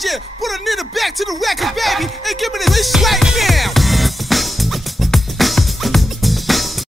DJ, put a nigga back to the record, baby, and give me this right now.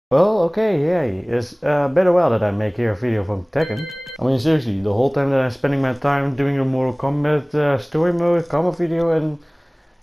Well, okay, yeah, it's uh, better well that I make here a video from Tekken. I mean, seriously, the whole time that I'm spending my time doing a Mortal Kombat uh, story mode combo video and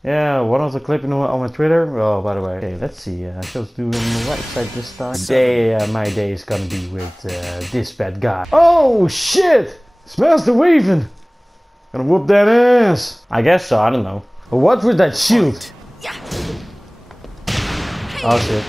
yeah, one of the clips on, on my Twitter. Oh, by the way, okay, let's see. Uh, I shall do on the right side this time. Today, uh, my day is gonna be with uh, this bad guy. Oh shit! Smells the Weaving. Gonna whoop that ass. I guess so. I don't know. But what with that shield? Oh shit.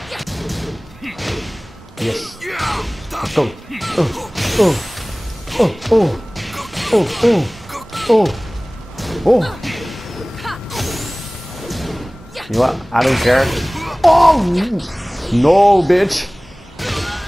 Yes. Let's go. Oh, oh, oh, oh, oh, oh, oh, oh. You know what? I don't care. Oh! No, bitch.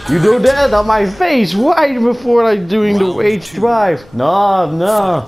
You do that on my face right before like doing the H drive. No, no.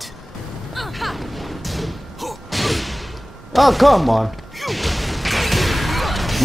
Oh, come on.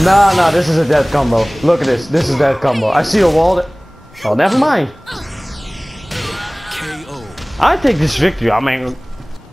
No, no, this is a dead combo. Look at this. This is dead combo. I see a wall. That... Oh, never mind. I take this victory. I mean,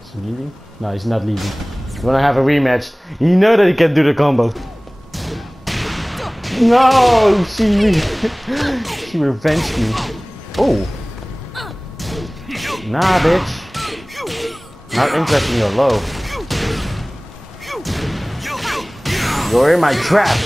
is he leaving? No, he's not leaving. When I have a rematch, you know that he can do the combo. No, she she revenged me. Oh. Nah, bitch. Not interested in your low. You're in my trap.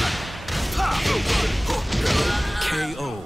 KO.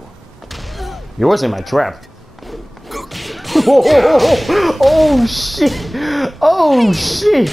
Yours in my trap. oh, oh shit! Oh shit!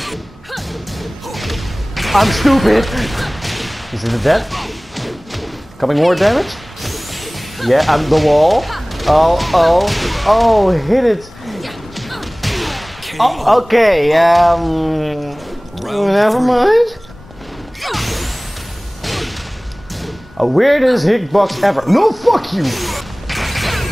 I'm stupid! Is it dead? Coming more damage? Yeah, I'm the wall. Oh, oh, oh, hit it. Oh, okay, um, never mind. A weirdest hitbox ever. No, fuck you!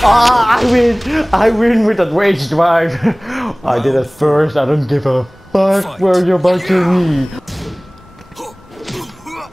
Ah, I win! I win with that rage drive! I did it first, I don't give a fuck where you're about to me.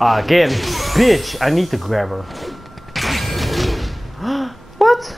Ah, again, bitch, I need to grab her. what?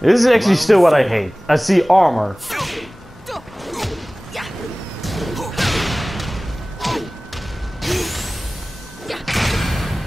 This is actually still what I hate. I see armor.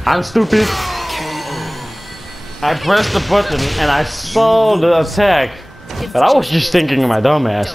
I'm stupid. I pressed the button and I saw the attack. But I was just thinking of my dumbass.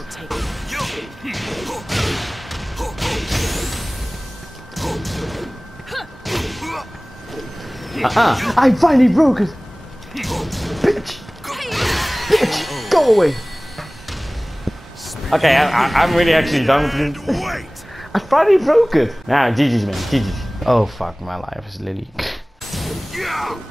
Uh-uh. I finally broke it. Bitch. Bitch. Go away. Okay, I, am really actually done with you. I finally broke it. Nah, GG's man. GG's. Oh fuck, my life is Lili. Oh,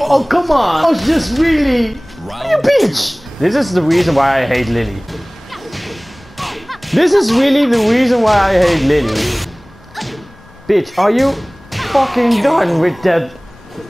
oh come on! I was just really... You bitch! This is the reason why I hate Lili. This is really the reason why I hate Lili. Bitch, are you fucking done with that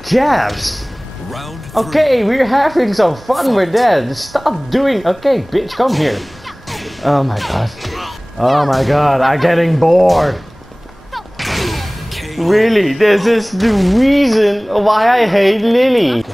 jabs? Okay, we're having some fun with that. Stop doing... Okay, bitch, come here. Oh my god. Oh my god, I'm getting bored. Really, this is the reason why I hate Lili.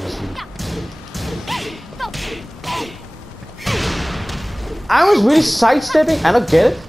I was really sidestepping. I don't get it.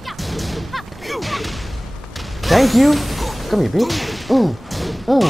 Thank you. Come here, bitch. Ooh. Ooh.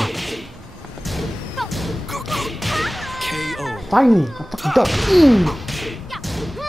Finally, I'm fucking done. Mm.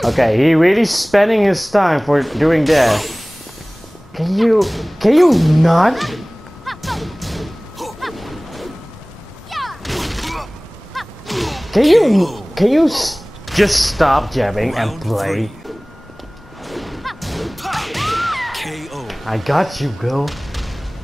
Okay, he really spending his time for doing that. Can you, can you not? Can you, can you just stop jabbing and play? I got you, girl.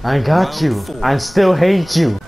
I got you. I still hate you.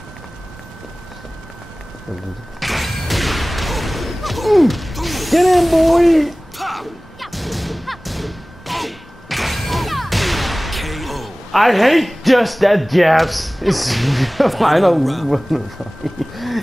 I hate just that jabs. It's I don't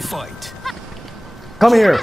Fight. Come here.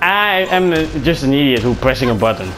I am just an idiot who pressing a button.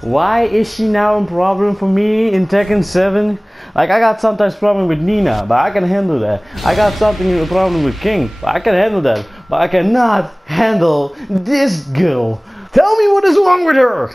Why is she now a problem for me in Tekken 7? Like I got sometimes problem with Nina, but I can handle that. I got something a problem with King, but I can handle that. But I cannot handle this girl. Tell me what is wrong with her.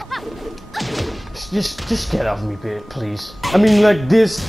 Just, just get off me, please. I mean, like this.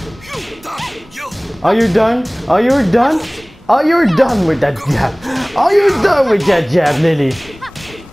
Are you done? Are you done? Are you done with that jab? Are you done with that jab, Lili?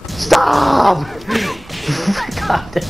Stop! God.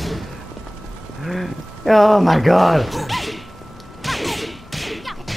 Oh my god.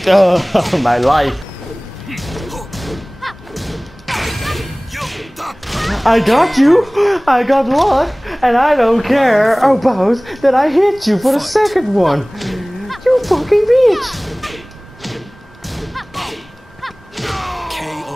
Oh, my life. I got you. I got luck, and I don't care about that I hit you for the second one. You fucking bitch.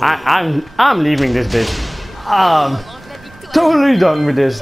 I, I'm I'm leaving this bitch. Um, totally done with this.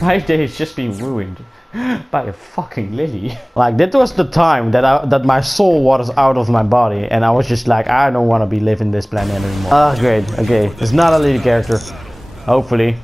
My day has just been ruined by a fucking Lili. Like that was the time that I that my soul was out of my body, and I was just like, I don't want to be living this planet anymore. Ah, great. Okay, it's not a Lili character. Hopefully.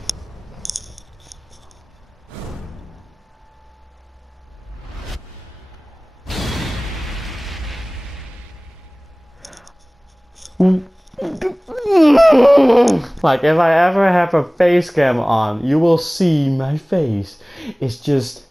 Like if I ever have a face cam on, you will see my face. It's just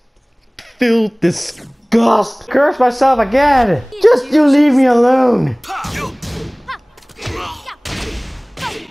filled disgust. Curse myself again. Just you leave me alone.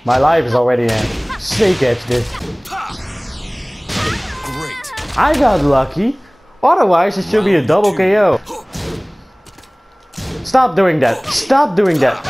My life is already in. Snake edge this. Great. I got lucky. Otherwise, it should be a double KO. Stop doing that. Stop doing that.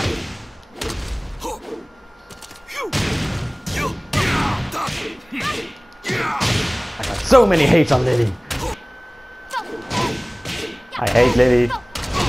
I got so many hates on Lili. I hate Lili.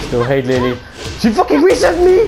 Still hate Lili. She fucking reset me!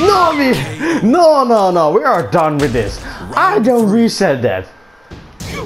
No, me! No, no, no. We are done with this. I don't reset that.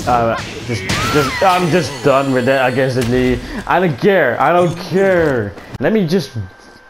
Uh, just, just, I'm just done with that I guess against Lili. I don't care. I don't care. Let me just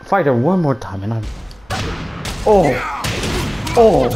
fight her one more time and I'm. Oh. Oh.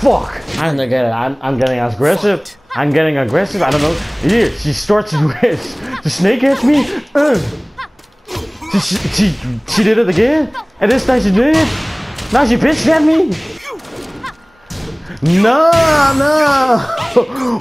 Fuck. I'm not getting. I'm, I'm getting aggressive. I'm getting aggressive. I don't know. Here, she starts with the snake hits me. Uh. She, she, she, she did it again. And this time she did it. Now she bitched at me. No, no.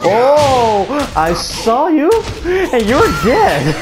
Oh, I saw you and you're dead.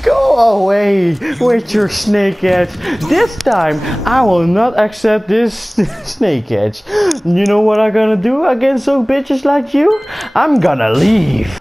Go away with your snake edge. This time I will not accept this snake edge. You know what I'm gonna do against so bitches like you? I'm gonna leave.